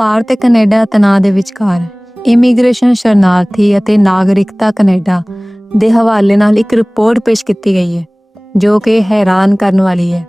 ਭਾਰਤ ਤੇ ਕੈਨੇਡਾ ਤਣਾਅ ਦੇ ਵਿਚਕਾਰ, ਇਮੀਗ੍ਰੇਸ਼ਨ ਸ਼ਰਨਾਰਥੀ ਅਤੇ ਨਾਗਰਿਕਤਾ ਕੈਨੇਡਾ ਦੇ ਹਵਾਲੇ ਨਾਲ ਇੱਕ ਰਿਪੋਰਟ ਪੇਸ਼ ਕੀਤੀ ਗਈ ਹੈ, ਜੋ ਕਿ ਹੈਰਾਨ ਕਰਨ ਵਾਲੀ ਹੈ।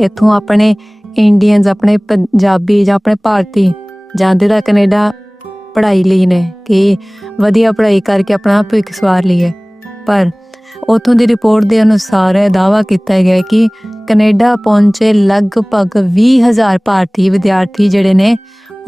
ਇੱਥੋਂ ਆਪਣੇ ਇੰਡੀਅਨਸ ਆਪਣੇ ਪੰਜਾਬੀ ਜਾਂ ਆਪਣੇ ਭਾਰਤੀ ਜਾਂਦੇ ਤਾਂ ਕੈਨੇਡਾ ਪੜ੍ਹਾਈ ਲਈ ਨੇ ਕਿ ਵਧੀਆ ਪੜ੍ਹਾਈ ਕਰਕੇ ਆਪਣਾ ਭਵਿੱਖ ਸਵਾਰ ਲਈਏ ਪਰ ਉਥੋਂ ਦੀ ਰਿਪੋਰਟ ਦੇ ਅਨੁਸਾਰ ਇਹ ਦਾਵਾ ਕੀਤਾ ਗਿਆ ਕਿ ਕੈਨੇਡਾ ਪਹੁੰਚੇ ਲਗਭਗ 20000 ਭਾਰਤੀ ਵਿਦਿਆਰਥੀ ਜਿਹੜੇ ਨੇ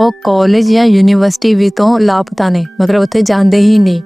ਉਹ ਕਾਲਜ ਜਾਂ ਯੂਨੀਵਰਸਿਟੀ ਵੀ ਤੋਂ ਲਾਪਤਾ ਨੇ, ਮਤਲਬ ਉੱਥੇ ਜਾਂਦੇ ਹੀ ਨਹੀਂ।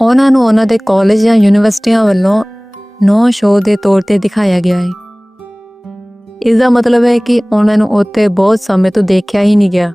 ਉਹਨਾਂ ਨੂੰ ਉਹਨਾਂ ਦੇ ਕਾਲਜ ਜਾਂ ਯੂਨੀਵਰਸਿਟੀਆਂ ਵੱਲੋਂ ਨੋ ਸ਼ੋਅ ਦੇ ਤੌਰ ਤੇ ਦਿਖਾਇਆ ਗਿਆ ਹੈ। ਇਸ ਦਾ ਮਤਲਬ ਹੈ ਕਿ ਉਹਨਾਂ ਨੂੰ ਉੱਥੇ ਬਹੁਤ ਸਮੇਂ ਤੋਂ ਦੇਖਿਆ ਹੀ ਨਹੀਂ ਗਿਆ।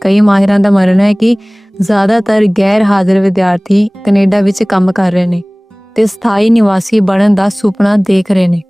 ਕਈ ਮਾਹਿਰਾਂ ਦਾ ਮੰਨਣਾ ਹੈ ਕਿ ਜ਼ਿਆਦਾਤਰ ਗੈਰ ਹਾਜ਼ਰ ਵਿਦਿਆਰਥੀ ਕੈਨੇਡਾ ਵਿੱਚ ਕੰਮ ਕਰ ਰਹੇ ਨੇ ਤੇ ਸਥਾਈ ਨਿਵਾਸੀ ਬਣਨ ਦਾ ਸੁਪਨਾ ਦੇਖ ਰਹੇ ਨੇ।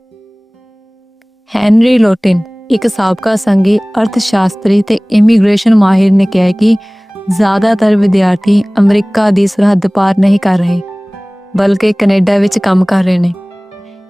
ਹੈਨਰੀ ਲੋਟਿਨ ਇੱਕ ਸਾਬਕਾ ਸੰਘੀ ਅਰਥ ਸ਼ਾਸਤਰੀ ਤੇ ਇਮੀਗ੍ਰੇਸ਼ਨ ਮਾਹਿਰ ਨੇ ਕਿਹਾ ਕਿ ਜ਼ਿਆਦਾਤਰ ਵਿਦਿਆਰਥੀ ਅਮਰੀਕਾ ਦੀ ਸਰਹੱਦ ਪਾਰ ਨਹੀਂ ਕਰ ਰਹੇ, ਬਲਕਿ ਕੈਨੇਡਾ ਵਿੱਚ ਕੰਮ ਕਰ ਰਹੇ ਨੇ।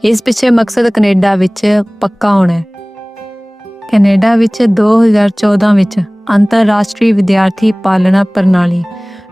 ਇਸ ਪਿੱਛੇ ਮਕਸਦ ਕੈਨੇਡਾ ਵਿੱਚ ਪੱਕਾ ਹੋਣਾ ਹੈ। ਕੈਨੇਡਾ ਵਿੱਚ 2014 ਵਿੱਚ ਅੰਤਰਰਾਸ਼ਟਰੀ ਵਿਦਿਆਰਥੀ ਪਾਲਣਾ ਪ੍ਰਣਾਲੀ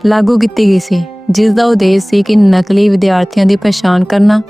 ਲਾਗੂ ਕੀਤੀ ਗਈ ਸੀ, ਜਿਸ ਦਾ ਉਦੇਸ਼ ਸੀ ਕਿ ਨਕਲੀ ਵਿਦਿਆਰਥੀਆਂ ਦੀ ਪਛਾਣ ਕਰਨਾ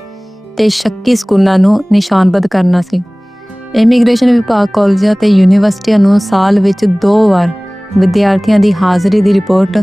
ਤੇ ਸ਼ੱਕੀ ਸਕੂਲਾਂ ਨੂੰ ਨਿਸ਼ਾਨਬੱਧ ਕਰਨਾ ਸੀ। ਇਮੀਗ੍ਰੇਸ਼ਨ ਵਿਭਾਗ ਕਾਲਜਾਂ ਤੇ ਯੂਨੀਵਰਸਿਟੀਆਂ ਨੂੰ ਸਾਲ ਵਿੱਚ ਦੋ ਵਾਰ ਵਿਦਿਆਰਥੀਆਂ ਦੀ ਹਾਜ਼ਰੀ ਦੀ ਰਿਪੋਰਟ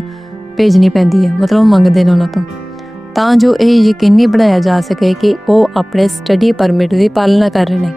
ਭੇਜਣੀ ਪੈਂਦੀ ਹੈ, ਮਤਲਬ ਮੰਗਦੇ ਨੇ ਉਹਨਾਂ ਤੋਂ। ਤਾਂ ਜੋ ਇਹ ਯਕੀਨੀ ਬਣਾਇਆ ਜਾ ਸਕੇ ਕਿ ਉਹ ਆਪਣੇ ਸਟੱਡੀ ਪਰਮਿਟ ਦੀ ਪਾਲਣਾ ਕਰ ਰਹੇ ਨੇ।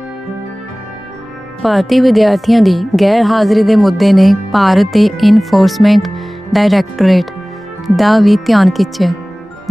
ਭਾਰਤੀ ਵਿਦਿਆਰਥੀਆਂ ਦੀ ਗੈਰ ਹਾਜ਼ਰੀ ਦੇ ਮੁੱਦੇ ਨੇ ਭਾਰਤ ਦੇ ਇਨਫੋਰਸਮੈਂਟ ਡਾਇਰੈਕਟੋਰੇਟ ਦਾ ਵੀ ਧਿਆਨ ਖਿੱਚਿਆ,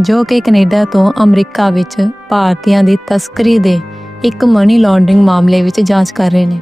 ਜੋ ਕਿ ਕੈਨੇਡਾ ਤੋਂ ਅਮਰੀਕਾ ਵਿੱਚ ਭਾਰਤੀਆਂ ਦੀ ਤਸਕਰੀ ਦੇ ਇੱਕ ਮਨੀ ਲਾਂਡਰਿੰਗ ਮਾਮਲੇ ਵਿੱਚ ਜਾਂਚ ਕਰ ਰਹੇ ਨੇ।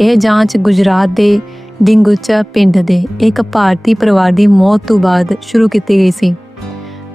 ਇਹ ਜਾਂਚ ਗੁਜਰਾਤ ਦੇ ਡਿੰਗੁਚਾ ਪਿੰਡ ਦੇ ਇੱਕ ਭਾਰਤੀ ਪਰਿਵਾਰ ਦੀ ਮੌਤ ਤੋਂ ਬਾਅਦ ਸ਼ੁਰੂ ਕੀਤੀ ਗਈ ਸੀ,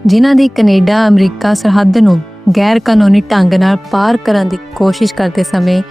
ਜਿਨ੍ਹਾਂ ਦੀ ਕੈਨੇਡਾ, ਅਮਰੀਕਾ ਸਰਹੱਦ ਨੂੰ ਗੈਰ ਕਾਨੂੰਨੀ ਢੰਗ ਨਾਲ ਪਾਰ ਕਰਨ ਦੀ ਕੋਸ਼ਿਸ਼ ਕਰਦੇ ਸਮੇਂ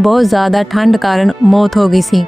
ਬਹੁਤ ਜ਼ਿਆਦਾ ਠੰਡ ਕਾਰਨ ਮੌਤ ਹੋ ਗਈ ਸੀ।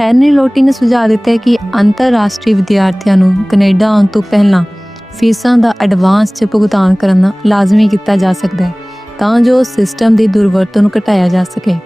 ਹੈਨਰੀ ਲੋਟੀ ਨੇ ਸੁਝਾਅ ਦਿੱਤਾ ਕਿ ਅੰਤਰਰਾਸ਼ਟਰੀ ਵਿਦਿਆਰਥੀਆਂ ਨੂੰ ਕੈਨੇਡਾ ਆਉਣ ਤੋਂ ਪਹਿਲਾਂ ਫੀਸਾਂ ਦਾ ਐਡਵਾਂਸ 'ਚ ਭੁਗਤਾਨ ਕਰਨਾ ਲਾਜ਼ਮੀ ਕੀਤਾ ਜਾ ਸਕਦਾ ਹੈ। ਤਾਂ ਜੋ ਸਿਸਟਮ ਦੀ ਦੁਰਵਰਤੋਂ ਨੂੰ ਘਟਾਇਆ ਜਾ ਸਕੇ।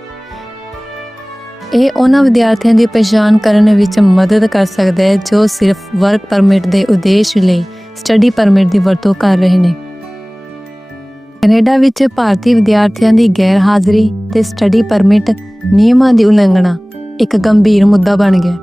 ਇਹ ਉਹਨਾਂ ਵਿਦਿਆਰਥੀਆਂ ਦੀ ਪਛਾਣ ਕਰਨ ਵਿੱਚ ਮਦਦ ਕਰ ਸਕਦਾ ਹੈ ਜੋ ਸਿਰਫ ਵਰਕ ਪਰਮਿਟ ਦੇ ਉਦੇਸ਼ ਲਈ ਸਟੱਡੀ ਪਰਮਿਟ ਦੀ ਵਰਤੋਂ ਕਰ ਰਹੇ ਨੇ। ਕੈਨੇਡਾ ਵਿੱਚ ਭਾਰਤੀ ਵਿਦਿਆਰਥੀਆਂ ਦੀ ਗੈਰ ਹਾਜ਼ਰੀ ਤੇ ਸਟੱਡੀ ਪਰਮਿਟ ਨਿਯਮਾਂ ਦੀ ਉਲੰਘਣਾ ਇੱਕ ਗੰਭੀਰ ਮੁੱਦਾ ਬਣ ਗਿਆ।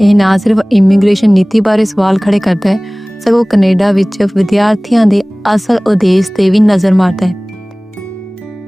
ਇਹ ਨਾ ਸਿਰਫ ਇਮੀਗ੍ਰੇਸ਼ਨ ਨੀਤੀ ਬਾਰੇ ਸਵਾਲ ਖੜੇ ਕਰਦਾ ਹੈ, ਸਗੋਂ ਕੈਨੇਡਾ ਵਿੱਚ ਵਿਦਿਆਰਥੀਆਂ ਦੇ ਅਸਲ ਉਦੇਸ਼ ਤੇ ਵੀ ਨਜ਼ਰ ਮਾਰਦਾ ਹੈ।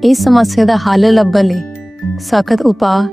ਇਸ ਸਮੱਸਿਆ ਦਾ ਹੱਲ ਲੱਭਣ ਲਈ ਸਖਤ ਉਪਾਅ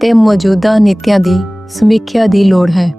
ਤੇ ਮੌਜੂਦਾ ਨੀਤੀਆਂ ਦੀ ਸਮੀਖਿਆ ਦੀ ਲੋੜ ਹੈ।